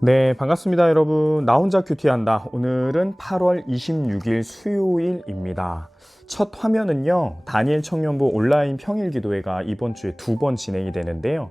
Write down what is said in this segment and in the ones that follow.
네, 반갑습니다, 여러분. 나 혼자 큐티한다. 오늘은 8월 26일 수요일입니다. 첫 화면은요, 다니엘 청년부 온라인 평일 기도회가 이번 주에 두 번 진행이 되는데요.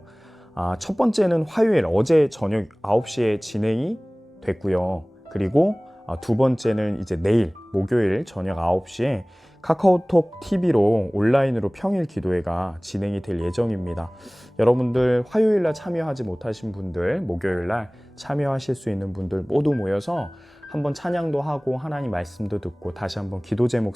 아, 첫 번째는 화요일 어제 저녁 9시에 진행이 됐고요. 그리고 아, 두 번째는 이제 내일 목요일 저녁 9시에 카카오톡 TV로 온라인으로 평일 기도회가 진행이 될 예정입니다. 여러분들 화요일 날 참여하지 못하신 분들 목요일 날 참여하실 수 있는 분들 모두 모여서 한번 찬양도 하고 하나님 말씀도 듣고 다시 한번 기도 제목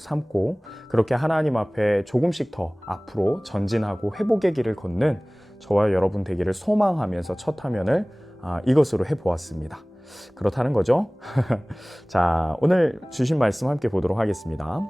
삼고 그렇게 하나님 앞에 조금씩 더 앞으로 전진하고 회복의 길을 걷는 저와 여러분 되기를 소망하면서 첫 화면을 아, 이것으로 해보았습니다. 그렇다는 거죠. 자, 오늘 주신 말씀 함께 보도록 하겠습니다.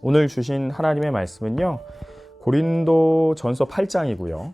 오늘 주신 하나님의 말씀은요. 고린도 전서 8장이고요.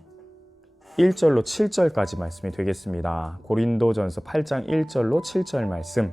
1절로 7절까지 말씀이 되겠습니다. 고린도 전서 8장 1절로 7절 말씀.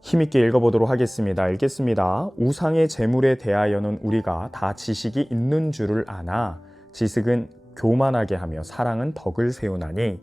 힘있게 읽어보도록 하겠습니다. 읽겠습니다. 우상의 재물에 대하여는 우리가 다 지식이 있는 줄을 아나 지식은 교만하게 하며 사랑은 덕을 세우나니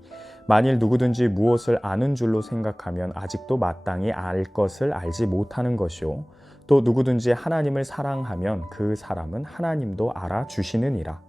만일 누구든지 무엇을 아는 줄로 생각하면 아직도 마땅히 알 것을 알지 못하는 것이요 또 누구든지 하나님을 사랑하면 그 사람은 하나님도 알아주시느니라.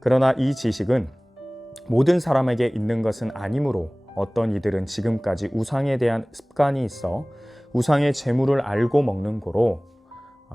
그러나 이 지식은 모든 사람에게 있는 것은 아니므로 어떤 이들은 지금까지 우상에 대한 습관이 있어 우상의 재물을 알고 먹는 거로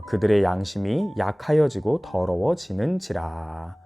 그들의 양심이 약하여지고 더러워지는지라.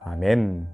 아멘.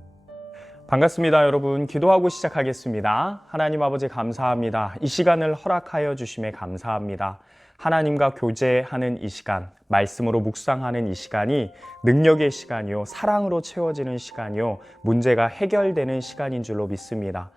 반갑습니다, 여러분. 기도하고 시작하겠습니다. 하나님 아버지 감사합니다. 이 시간을 허락하여 주심에 감사합니다. 하나님과 교제하는 이 시간, 말씀으로 묵상하는 이 시간이 능력의 시간이요, 사랑으로 채워지는 시간이요, 문제가 해결되는 시간인 줄로 믿습니다.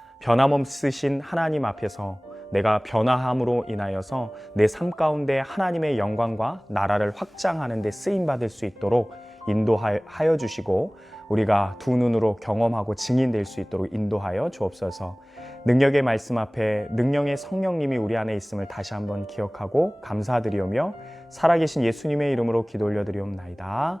변함없으신 하나님 앞에서 내가 변화함으로 인하여서 내 삶 가운데 하나님의 영광과 나라를 확장하는 데 쓰임 받을 수 있도록 인도하여 주시고 우리가 두 눈으로 경험하고 증인될 수 있도록 인도하여 주옵소서. 능력의 말씀 앞에 능력의 성령님이 우리 안에 있음을 다시 한번 기억하고 감사드리오며 살아계신 예수님의 이름으로 기도 올려드리옵나이다.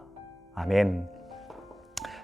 아멘.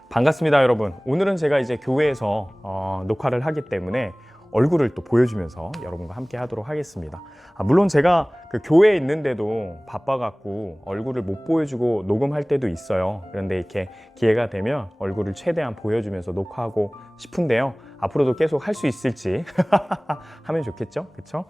반갑습니다, 여러분. 오늘은 제가 이제 교회에서 어, 녹화를 하기 때문에 얼굴을 또 보여주면서 여러분과 함께 하도록 하겠습니다. 아, 물론 제가 그 교회에 있는데도 바빠갖고 얼굴을 못 보여주고 녹음할 때도 있어요. 그런데 이렇게 기회가 되면 얼굴을 최대한 보여주면서 녹화하고 싶은데요. 앞으로도 계속 할 수 있을지 하면 좋겠죠? 그렇죠?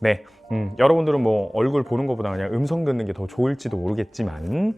네, 음, 여러분들은 뭐 얼굴 보는 것보다 그냥 음성 듣는 게 더 좋을지도 모르겠지만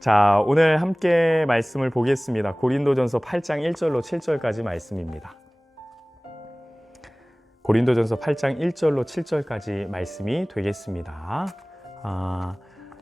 자, 오늘 함께 말씀을 보겠습니다. 고린도전서 8장 1절로 7절까지 말씀입니다. 고린도전서 8장 1절로 7절까지 말씀이 되겠습니다. 아,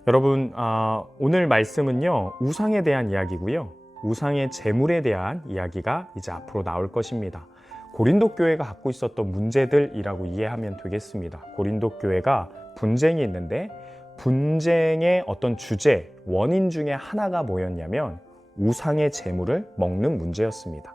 여러분 아, 오늘 말씀은요 우상에 대한 이야기고요. 우상의 재물에 대한 이야기가 이제 앞으로 나올 것입니다. 고린도 교회가 갖고 있었던 문제들이라고 이해하면 되겠습니다. 고린도 교회가 분쟁이 있는데 분쟁의 어떤 주제, 원인 중에 하나가 뭐였냐면 우상의 재물을 먹는 문제였습니다.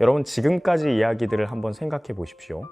여러분 지금까지 이야기들을 한번 생각해 보십시오.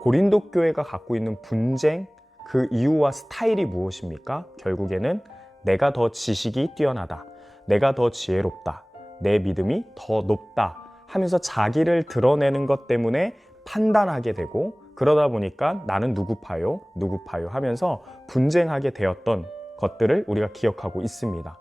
고린도 교회가 갖고 있는 분쟁 그 이유와 스타일이 무엇입니까? 결국에는 내가 더 지식이 뛰어나다. 내가 더 지혜롭다. 내 믿음이 더 높다. 하면서 자기를 드러내는 것 때문에 판단하게 되고 그러다 보니까 나는 누구 파요? 누구 파요? 하면서 분쟁하게 되었던 것들을 우리가 기억하고 있습니다.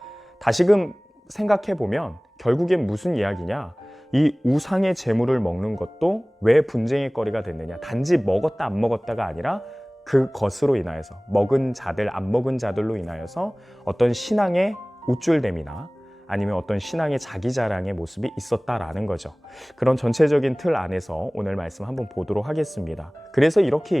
다시금 생각해 보면 결국엔 무슨 이야기냐? 이 우상의 재물을 먹는 것도 왜 분쟁의 거리가 됐느냐? 단지 먹었다 안 먹었다가 아니라 그것으로 인하여서 먹은 자들 안 먹은 자들로 인하여서 어떤 신앙의 우쭐됨이나 아니면 어떤 신앙의 자기 자랑의 모습이 있었다라는 거죠. 그런 전체적인 틀 안에서 오늘 말씀 한번 보도록 하겠습니다. 그래서 이렇게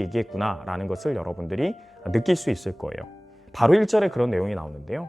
얘기했구나라는 것을 여러분들이 느낄 수 있을 거예요. 바로 1절에 그런 내용이 나오는데요.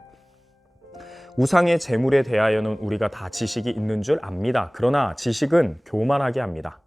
우상의 재물에 대하여는 우리가 다 지식이 있는 줄 압니다. 그러나 지식은 교만하게 합니다.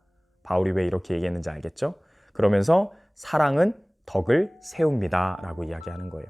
바울이 왜 이렇게 얘기했는지 알겠죠? 그러면서 사랑은 덕을 세웁니다 라고 이야기하는 거예요.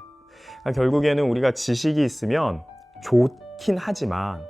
그러니까 결국에는 우리가 지식이 있으면 좋긴 하지만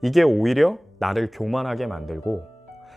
이게 오히려 나를 교만하게 만들고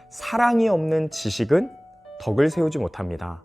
사랑이 없는 지식은 덕을 세우지 못합니다.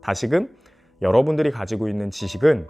다시금 여러분들이 가지고 있는 지식은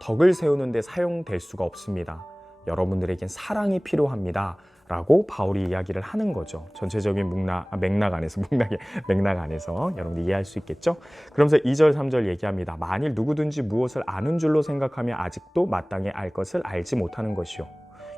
덕을 세우는데 사용될 수가 없습니다. 여러분들에겐 사랑이 필요합니다. 라고 바울이 이야기를 하는 거죠. 전체적인 맥락, 아, 맥락 안에서, 맥락, 맥락 안에서 여러분들 이해할 수 있겠죠? 그러면서 2절, 3절 얘기합니다. 만일 누구든지 무엇을 아는 줄로 생각하며 아직도 마땅히 알 것을 알지 못하는 것이요.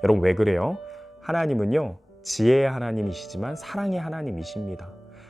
여러분 왜 그래요? 하나님은요, 지혜의 하나님이시지만 사랑의 하나님이십니다.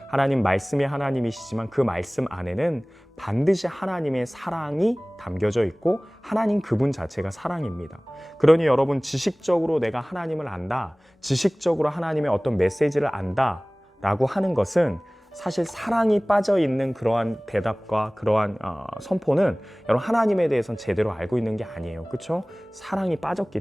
하나님 말씀의 하나님이시지만 그 말씀 안에는 반드시 하나님의 사랑이 담겨져 있고 하나님 그분 자체가 사랑입니다. 그러니 여러분 지식적으로 내가 하나님을 안다. 지식적으로 하나님의 어떤 메시지를 안다. 라고 하는 것은 사실 사랑이 빠져 있는 그러한 대답과 그러한 어, 선포는 여러분 하나님에 대해서는 제대로 알고 있는 게 아니에요. 그렇죠? 사랑이 빠졌기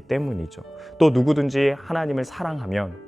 때문이죠. 또 누구든지 하나님을 사랑하면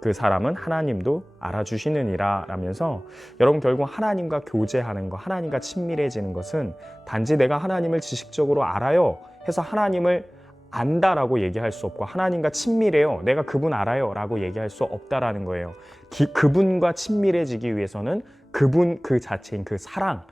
그 사람은 하나님도 알아주시느니라 라면서 여러분 결국 하나님과 교제하는 것, 하나님과 친밀해지는 것은 단지 내가 하나님을 지식적으로 알아요 해서 하나님을 안다라고 얘기할 수 없고 하나님과 친밀해요. 내가 그분 알아요 라고 얘기할 수 없다라는 거예요. 기, 그분과 친밀해지기 위해서는 그분 그 자체인 그 사랑,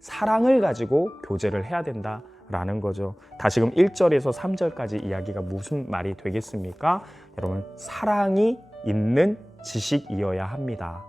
사랑을 가지고 교제를 해야 된다. 라는 거죠. 다시금 1절에서 3절까지 이야기가 무슨 말이 되겠습니까? 여러분, 사랑이 있는 지식이어야 합니다.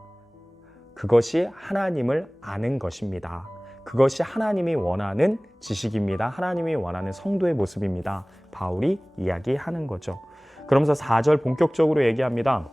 그것이 하나님을 아는 것입니다. 그것이 하나님이 원하는 지식입니다. 하나님이 원하는 성도의 모습입니다. 바울이 이야기하는 거죠. 그러면서 4절 본격적으로 얘기합니다.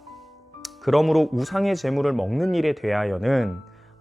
그러므로 우상의 재물을 먹는 일에 대하여는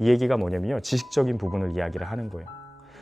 이 얘기가 뭐냐면요. 지식적인 부분을 이야기를 하는 거예요.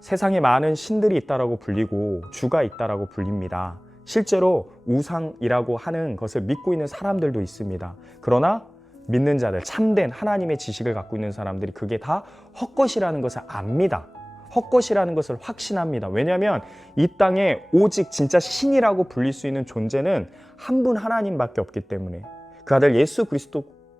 세상에 많은 신들이 있다라고 불리고 주가 있다라고 불립니다. 실제로 우상이라고 하는 것을 믿고 있는 사람들도 있습니다. 그러나 믿는 자들, 참된 하나님의 지식을 갖고 있는 사람들이 그게 다 헛것이라는 것을 압니다. 헛것이라는 것을 확신합니다. 왜냐하면 이 땅에 오직 진짜 신이라고 불릴 수 있는 존재는 한 분 하나님밖에 없기 때문에 그 아들 예수 그리스도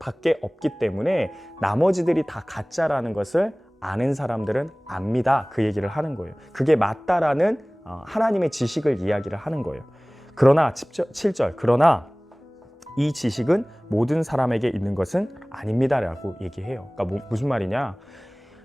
밖에 없기 때문에 나머지들이 다 가짜라는 것을 아는 사람들은 압니다. 그 얘기를 하는 거예요. 그게 맞다라는 어, 하나님의 지식을 이야기를 하는 거예요. 그러나 7절 그러나 이 지식은 모든 사람에게 있는 것은 아닙니다라고 얘기해요. 그러니까 뭐, 무슨 말이냐?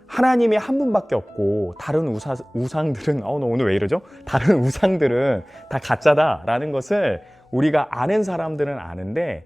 하나님이 한 분밖에 없고 다른 우사, 우상들은 어, 너 오늘 왜 이러죠? 다른 우상들은 다 가짜다라는 것을 우리가 아는 사람들은 아는데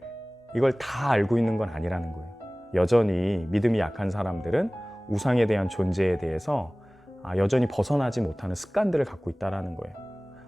이걸 다 알고 있는 건 아니라는 거예요. 여전히 믿음이 약한 사람들은 우상에 대한 존재에 대해서 아, 여전히 벗어나지 못하는 습관들을 갖고 있다라는 거예요.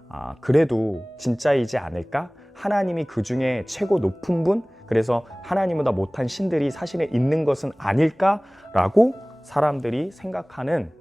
아, 그래도 진짜이지 않을까? 하나님이 그 중에 최고 높은 분, 그래서 하나님보다 못한 신들이 사실에 있는 것은 아닐까라고 사람들이 생각하는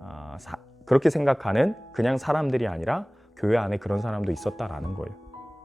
아, 사, 그렇게 생각하는 그냥 사람들이 아니라 교회 안에 그런 사람도 있었다라는 거예요.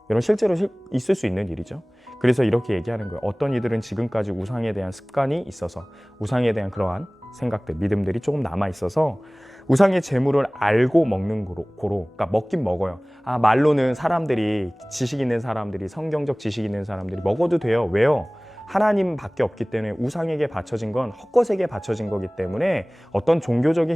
여러분 실제로 있을 수 있는 일이죠. 그래서 이렇게 얘기하는 거예요. 어떤 이들은 지금까지 우상에 대한 습관이 있어서 우상에 대한 그러한 생각들, 믿음들이 조금 남아 있어서 우상의 재물을 알고 먹는 고로, 고로, 그러니까 먹긴 먹어요. 아 말로는 사람들이 지식 있는 사람들이 성경적 지식 있는 사람들이 먹어도 돼요. 왜요? 하나님밖에 없기 때문에 우상에게 바쳐진 건 헛것에게 바쳐진 거기 때문에 어떤 종교적인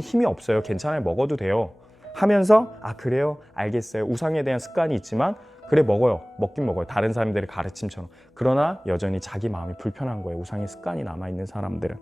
힘이 없어요. 괜찮아요. 먹어도 돼요. 하면서 아 그래요 알겠어요 우상에 대한 습관이 있지만 그래 먹어요. 먹긴 먹어요. 다른 사람들의 가르침처럼. 그러나 여전히 자기 마음이 불편한 거예요. 우상의 습관이 남아 있는 사람들은.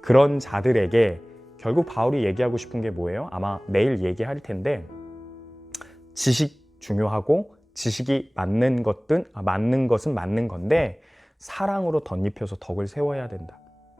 그런 자들에게 결국 바울이 얘기하고 싶은 게 뭐예요? 아마 내일 얘기할 텐데 지식 중요하고 지식이 맞는 것든 아, 맞는 것은 맞는 건데 사랑으로 덧입혀서 덕을 세워야 된다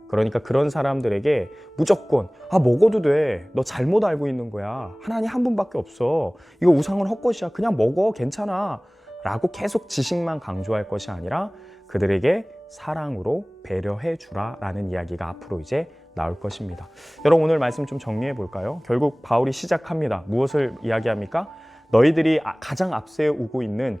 그러니까 그런 사람들에게 무조건 아 먹어도 돼. 너 잘못 알고 있는 거야. 하나님 한 분밖에 없어. 이거 우상은 헛것이야. 그냥 먹어. 괜찮아. 라고 계속 지식만 강조할 것이 아니라 그들에게 사랑으로 배려해 주라 라는 이야기가 앞으로 이제 나올 것입니다. 여러분 오늘 말씀 좀 정리해 볼까요? 결국 바울이 시작합니다. 무엇을 이야기합니까? 너희들이 아- 가장 앞세우고 있는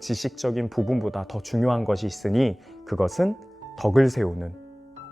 지식적인 부분보다 더 중요한 것이 있으니 그것은 덕을 세우는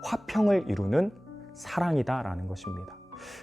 화평을 이루는 사랑이다라는 것입니다.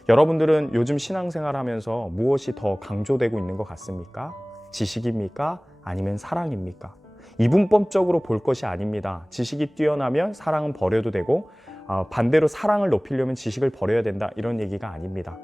여러분들은 요즘 신앙생활 하면서 무엇이 더 강조되고 있는 것 같습니까? 지식입니까? 아니면 사랑입니까? 이분법적으로 볼 것이 아닙니다. 지식이 뛰어나면 사랑은 버려도 되고 아, 반대로 사랑을 높이려면 지식을 버려야 된다 이런 얘기가 아닙니다.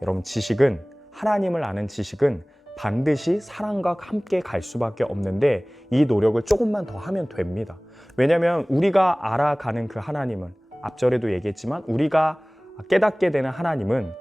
여러분 지식은 하나님을 아는 지식은 반드시 사랑과 함께 갈 수밖에 없는데 이 노력을 조금만 더 하면 됩니다. 왜냐하면 우리가 알아가는 그 하나님은 앞절에도 얘기했지만 우리가 깨닫게 되는 하나님은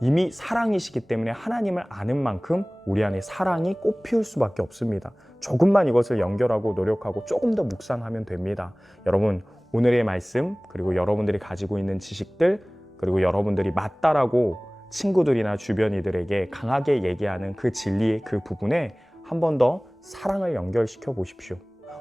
이미 사랑이시기 때문에 하나님을 아는 만큼 우리 안에 사랑이 꽃피울 수밖에 없습니다. 조금만 이것을 연결하고 노력하고 조금 더 묵상하면 됩니다. 여러분 오늘의 말씀 그리고 여러분들이 가지고 있는 지식들 그리고 여러분들이 맞다라고 친구들이나 주변이들에게 강하게 얘기하는 그 진리의 그 부분에 한 번 더 사랑을 연결시켜 보십시오.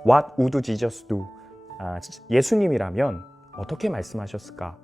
What would Jesus do? 아, 예수님이라면 어떻게 말씀하셨을까?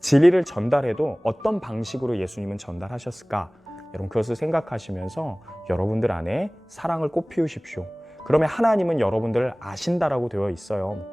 진리를 전달해도 어떤 방식으로 예수님은 전달하셨을까? 여러분 그것을 생각하시면서 여러분들 안에 사랑을 꽃피우십시오. 그러면 하나님은 여러분들을 아신다라고 되어 있어요.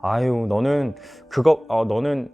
아유, 너는 그거, 어, 너는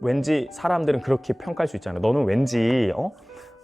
왠지 사람들은 그렇게 평가할 수 있잖아. 너는 왠지 어?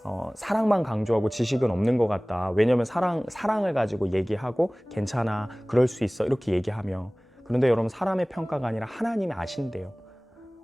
어, 사랑만 강조하고 지식은 없는 것 같다. 왜냐하면 사랑 사랑을 가지고 얘기하고 괜찮아, 그럴 수 있어 이렇게 얘기하며 그런데 여러분 사람의 평가가 아니라 하나님이 아신대요.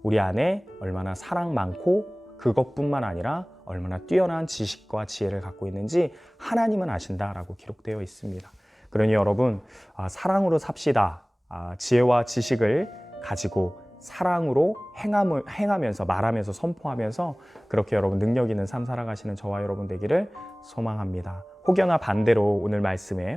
우리 안에 얼마나 사랑 많고 그것뿐만 아니라 얼마나 뛰어난 지식과 지혜를 갖고 있는지 하나님은 아신다라고 기록되어 있습니다. 그러니 여러분 아, 사랑으로 삽시다. 아, 지혜와 지식을 가지고 사랑으로 행함을, 행하면서 말하면서 선포하면서 그렇게 여러분 능력 있는 삶 살아가시는 저와 여러분 되기를 소망합니다. 혹여나 반대로 오늘 말씀에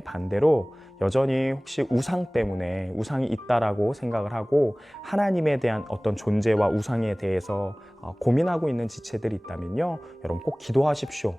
반대로 여전히 혹시 우상 때문에 우상이 있다라고 생각을 하고 하나님에 대한 어떤 존재와 우상에 대해서 어, 고민하고 있는 지체들이 있다면요. 여러분 꼭 기도하십시오.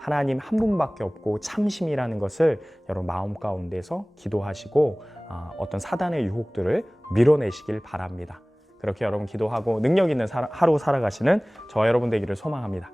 하나님 한 분밖에 없고 참심이라는 것을 여러분 마음 가운데서 기도하시고 어, 어떤 사단의 유혹들을 밀어내시길 바랍니다. 그렇게 여러분 기도하고 능력 있는 사- 하루 살아가시는 저와 여러분 되기를 소망합니다.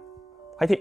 화이팅!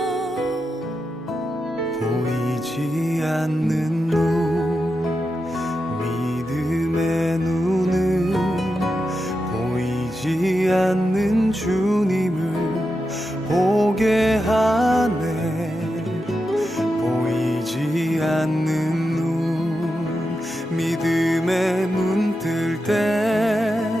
않는 눈 믿음에 문뜰 때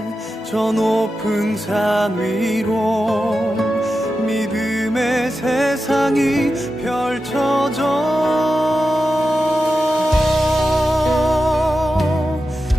저 높은 산 위로 믿음의 세상이 펼쳐져.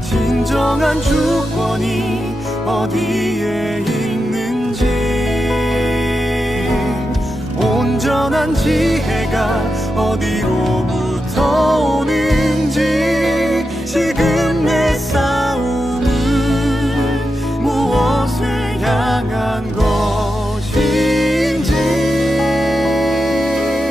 진정한 주권이 어디에 있는지 온전한 지혜가 어디 少女。